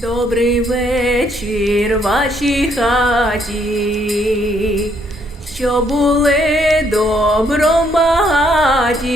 Добрий вечір вашій хаті, що були добром багаті,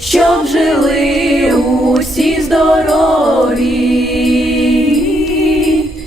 щоб жили усі здорові,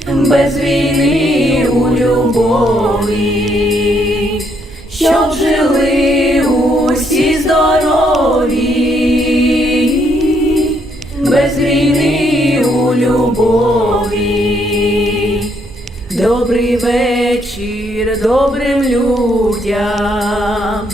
без війни у любові, щоб жили усі здорові, любові. Добрий вечір добрим людям.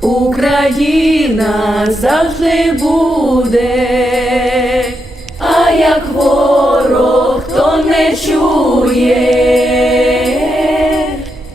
Україна завжди буде, а як ворог, хто не чує,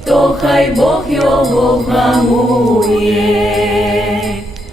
то хай Бог його вгамує,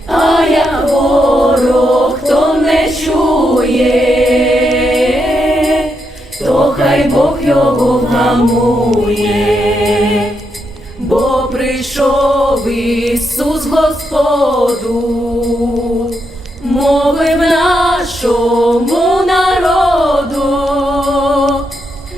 а як ворог, хто не чує, Бог його вгамує, бо прийшов Ісус Господу, мовив нашому народу,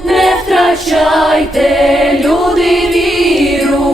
не втрачайте, люди, віру,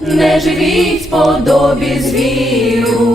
не живіть по добі звіру,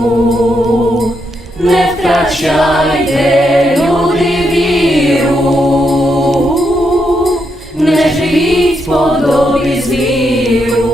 не втрачайте, люди, віру, не живіть по добі звіру,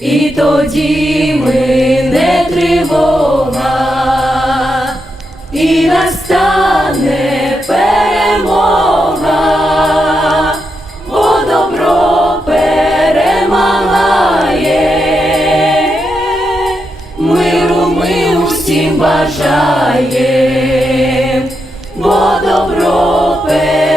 і тоді ми не тривога, і настане перемога, бо добро перемагає, миру ми усім бажає.